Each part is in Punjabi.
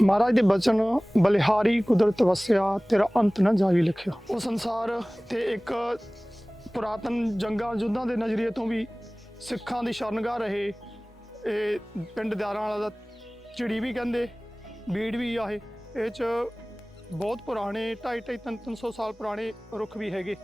ਮਹਾਰਾਜ ਦੇ ਬਚਨ, ਬਲਿਹਾਰੀ ਕੁਦਰਤ ਵਸਿਆ, ਤੇਰਾ ਅੰਤ ਨਾ ਜਾਈ ਲਿਖਿਆ। ਉਹ ਸੰਸਾਰ ਤੇ ਇੱਕ ਪੁਰਾਤਨ ਜੰਗਾਂ ਯੁੱਧਾਂ ਦੇ ਨਜ਼ਰੀਏ ਤੋਂ ਵੀ ਸਿੱਖਾਂ ਦੀ ਸ਼ਰਨਗਾਹ ਰਹੇ। ਇਹ ਪਿੰਡ ਦਿਆਰਾਂ ਵਾਲਾ ਦਾ ਚਿੜੀ ਵੀ ਕਹਿੰਦੇ, ਬੀੜ ਵੀ ਆ ਇਹ। ਇਹ ਚ ਬਹੁਤ ਪੁਰਾਣੇ 2.5 3 300 ਸਾਲ ਪੁਰਾਣੇ ਰੁੱਖ ਵੀ ਹੈਗੇ।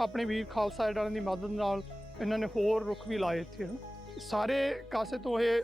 ਆਪਣੇ ਵੀਰ ਖਾਲਸਾ ਏਡ ਵਾਲਿਆਂ ਦੀ ਮਦਦ ਨਾਲ ਇਹਨਾਂ ਨੇ ਹੋਰ ਰੁੱਖ ਵੀ ਲਾਏ ਇੱਥੇ ਸਾਰੇ ਕਾਸੇ ਤੋਂ ਇਹ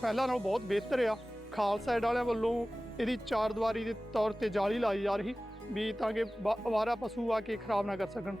ਪਹਿਲਾਂ ਨਾਲੋਂ ਬਹੁਤ ਬਿਹਤਰ ਆ। ਖਾਲਸਾ ਏਡ ਵਾਲਿਆਂ ਵੱਲੋਂ ਇਹਦੀ ਚਾਰ ਦੀਵਾਰੀ ਦੇ ਤੌਰ ਤੇ ਜਾਲੀ ਲਾਈ ਜਾ ਰਹੀ, ਵੀ ਤਾਂ ਕਿ ਬ- ਪਸ਼ੂ ਆ ਕੇ ਖਰਾਬ ਨਾ ਕਰ ਸਕਣ।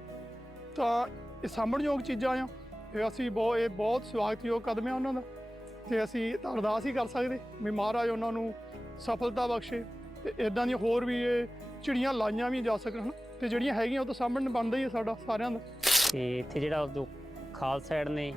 ਤਾਂ ਇਹ ਸਾਂਭਣਯੋਗ ਚੀਜ਼ਾਂ ਆ ਇਹ ਅਸੀਂ ਬਹੁਤ ਇਹ ਬਹੁਤ ਸਵਾਗਤਯੋਗ ਕਦਮ ਆ ਉਹਨਾਂ ਦਾ, ਤੇ ਅਸੀਂ ਤਾਂ ਅਰਦਾਸ ਹੀ ਕਰ ਸਕਦੇ ਵੀ ਮਹਾਰਾਜ ਉਹਨਾਂ ਨੂੰ ਸਫਲਤਾ ਬਖਸ਼ੇ, ਤੇ ਇਦਾਂ ਦੀਆਂ ਹੋਰ ਵੀ ਇਹ ਚਿੜੀਆਂ ਲਾਈਆਂ ਵੀ ਜਾ ਸਕਣ ਤੇ ਜਿਹੜੀਆਂ ਹੈਗੀਆਂ ਉਹ ਤਾਂ ਸਾਂਭਣ ਬਣਦਾ ਹੀ ਹੈ ਸਾਡਾ ਸਾਰਿਆਂ ਦਾ। ਤੇ ਇੱਥੇ ਜਿਹੜਾ ਜੋ ਖਾਲਸਾ ਸਾਈਡ ਨੇ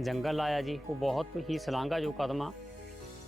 ਜੰਗਲ ਲਾਇਆ ਜੀ, ਉਹ ਬਹੁਤ ਹੀ ਸਲਾਂਘਾਯੋਗ ਕਦਮ ਆ।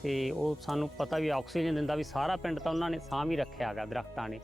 ਤੇ ਉਹ ਸਾਨੂੰ ਪਤਾ ਵੀ ਆਕਸੀਜਨ ਦਿੰਦਾ ਵੀ ਸਾਰਾ ਪਿੰਡ ਤਾਂ ਉਹਨਾਂ ਨੇ ਸਾਂਭ ਵੀ ਰੱਖਿਆ ਹੈਗਾ ਦਰਖਤਾਂ ਨੇ।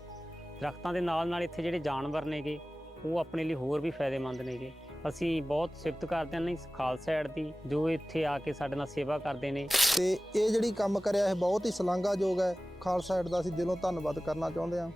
ਦਰਖਤਾਂ ਦੇ ਨਾਲ ਨਾਲ ਇੱਥੇ ਜਿਹੜੇ ਜਾਨਵਰ ਨੇਗੇ, ਉਹ ਆਪਣੇ ਲਈ ਹੋਰ ਵੀ ਫਾਇਦੇਮੰਦ ਨੇਗੇ। ਅਸੀਂ ਬਹੁਤ ਸਿਫਤ ਕਰਦੇ ਹਾਂ ਇਸ ਖਾਲਸਾ ਸਾਈਡ ਦੀ, ਜੋ ਇੱਥੇ ਆ ਕੇ ਸਾਡੇ ਨਾਲ ਸੇਵਾ ਕਰਦੇ ਨੇ। ਤੇ ਇਹ ਜਿਹੜੀ ਕੰਮ ਕਰਿਆ, ਇਹ ਬਹੁਤ ਹੀ ਸ਼ਲਾਘਾਯੋਗ ਹੈ। ਖਾਲਸਾ ਏਡ ਦਾ ਅਸੀਂ ਦਿਲੋਂ ਧੰਨਵਾਦ ਕਰਨਾ ਚਾਹੁੰਦੇ ਹਾਂ।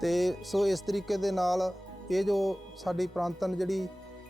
ਤੇ ਸੋ ਇਸ ਤਰੀਕੇ ਦੇ ਨਾਲ ਇਹ ਜੋ ਸਾਡੀ ਪ੍ਰਾਂਤਨ ਜਿਹੜੀ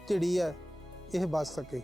ਝਿੜੀ ਹੈ, ਇਹ ਬਚ ਸਕੇ।